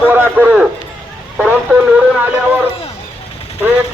कोरा करू. परंतु निवडून आल्यावर एक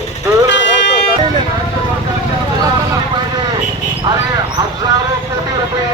हजारो कोटी रुपये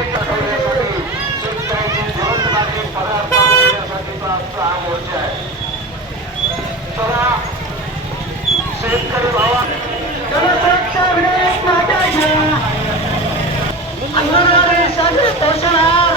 देण्यासाठीचा हा मोर्चा आहे चला शेतकरी भावा अंगणवाडी पोषण आहार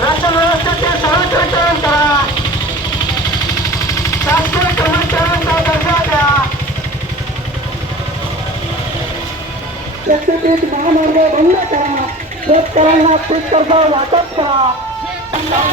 राशन व्यवस्थेचे सरळीकरण शक्तीपीठ महामार्ग बंद करा शेतकऱ्यांना पीक कर्ज वाटप करा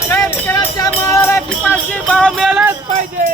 शेतकऱ्याच्या मालाला किफायतशीर भाव मिळालाच पाहिजे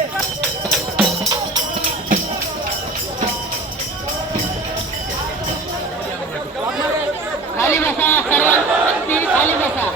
खाली बसा सर्वांनी खाली बसा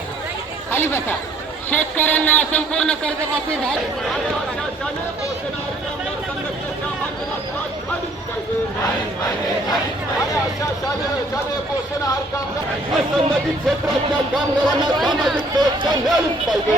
खाली बसा. शेतकऱ्यांना संपूर्ण कर्जमाफी झाली. असंघटित क्षेत्रातल्या कामगारांना सामाजिक सुरक्षा मिळालीच पाहिजे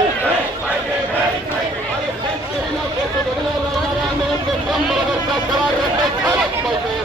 आणि शेतकऱ्यांना शेतजमिनीला करार रद्द झालाच पाहिजे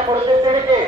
माझे न्यायमूर्ती तिडके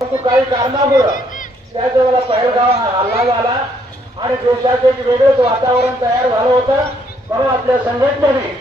परंतु काही कारणामुळं त्याच वेळेला पहलगाव हल्ला झाला आणि देशात एक वेगळंच वातावरण तयार झालं होतं. म्हणून आपल्या संघटनेने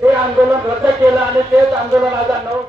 ते आंदोलन रद्द केलं आणि तेच आंदोलन आता नऊ